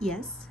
Yes.